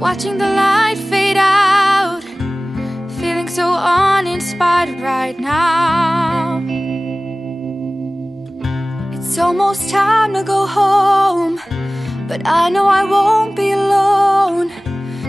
watching the light fade out, feeling so uninspired right now. It's almost time to go home, but I know I won't be alone,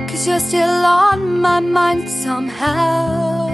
cause you're still on my mind somehow.